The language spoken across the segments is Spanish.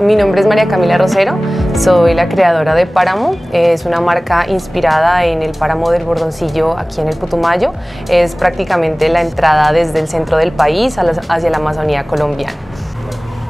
Mi nombre es María Camila Rosero, soy la creadora de Páramo, es una marca inspirada en el páramo del Bordoncillo aquí en el Putumayo, es prácticamente la entrada desde el centro del país hacia la Amazonía colombiana.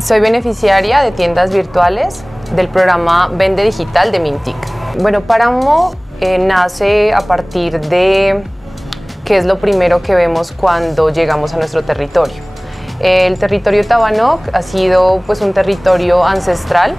Soy beneficiaria de tiendas virtuales del programa Vende Digital de Mintic. Bueno, Páramo eh, nace a partir de qué es lo primero que vemos cuando llegamos a nuestro territorio. El territorio Tabanoc ha sido pues, un territorio ancestral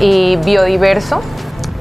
y biodiverso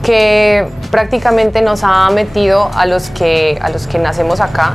que prácticamente nos ha metido a los que, a los que nacemos acá,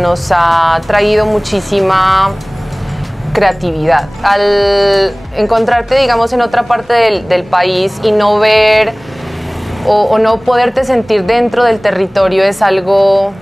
nos ha traído muchísima creatividad. Al encontrarte, digamos, en otra parte del, país y no ver o, o, no poderte sentir dentro del territorio es algo,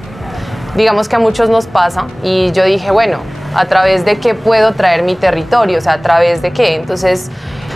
digamos que a muchos nos pasa. Y yo dije, bueno, a través de qué puedo traer mi territorio, o sea, a través de qué. Entonces,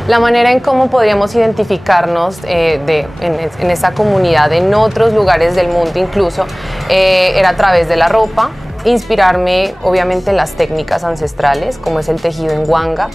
la manera en cómo podríamos identificarnos eh, en, esa comunidad, en otros lugares del mundo incluso, eh, era a través de la ropa, inspirarme obviamente en las técnicas ancestrales, como es el tejido en huanga,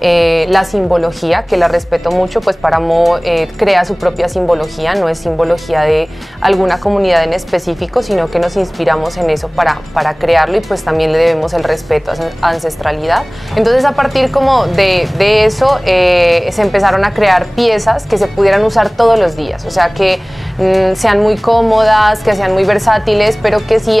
eh, la simbología, que la respeto mucho, pues Paramo eh, crea su propia simbología, no es simbología de alguna comunidad en específico, sino que nos inspiramos en eso para, para crearlo y pues también le debemos el respeto a ancestralidad. Entonces a partir como de, de eso eh, se empezaron a crear piezas que se pudieran usar todos los días, o sea que mm, sean muy cómodas, que sean muy versátiles, pero que sí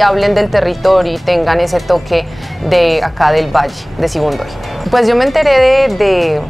hablen del territorio tengan ese toque de acá del valle, de Sibundoy. Pues yo me enteré de,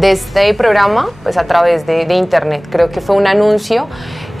de, este programa pues a través de, de internet, creo que fue un anuncio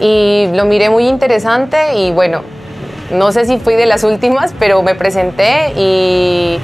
y lo miré muy interesante y bueno, no sé si fui de las últimas, pero me presenté y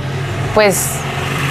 pues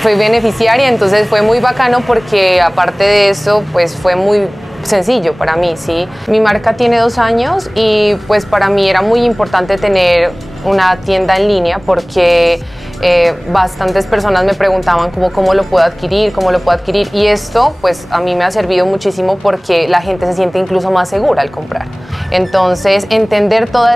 fui beneficiaria, entonces fue muy bacano porque aparte de eso, pues fue muy sencillo para mí, ¿sí? Mi marca tiene dos años y pues para mí era muy importante tener una tienda en línea porque eh, bastantes personas me preguntaban cómo, cómo lo puedo adquirir, cómo lo puedo adquirir y esto pues a mí me ha servido muchísimo porque la gente se siente incluso más segura al comprar. Entonces entender toda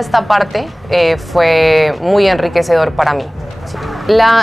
esta parte eh, fue muy enriquecedor para mí.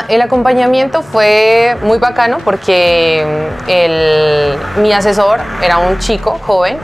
el acompañamiento fue muy bacano porque mm, mi asesor era un chico joven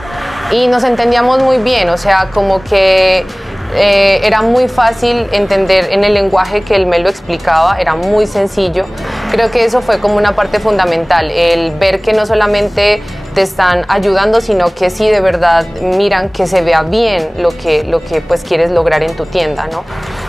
y nos entendíamos muy bien, o sea, como que eh, era muy fácil entender en el lenguaje que él me lo explicaba, era muy sencillo. Creo que eso fue como una parte fundamental, el ver que no solamente te están ayudando, sino que sí de verdad miran que se vea bien lo que, lo que pues quieres lograr en tu tienda, ¿no?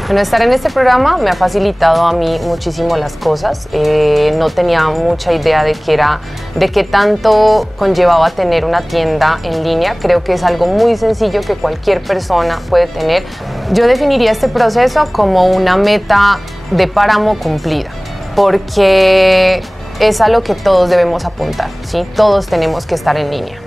Bueno, estar en este programa me ha facilitado a mí muchísimo las cosas. Eh, no tenía mucha idea de qué era, de qué tanto conllevaba tener una tienda en línea. Creo que es algo muy sencillo que cualquier persona puede tener. Yo definiría este proceso como una meta de páramo cumplida, porque es a lo que todos debemos apuntar, ¿sí? Todos tenemos que estar en línea.